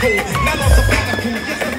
physical. Not on sabbatical, just to make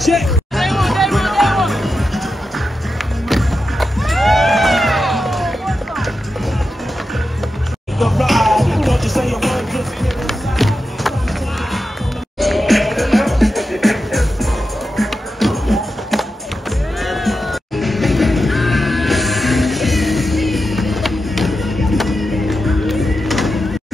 I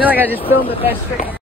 feel like I just filmed the best trick.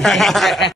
I'm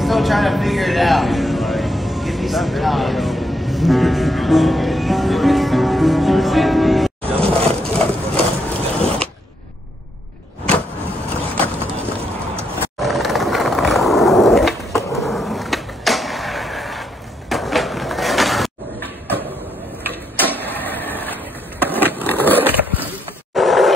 still trying to figure it out. Give me some time.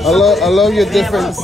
I love, I love your different,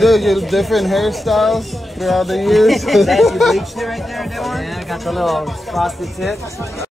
dude, your different hairstyles throughout the years. That you bleached it right there, that? Yeah, I got the little frosted tips.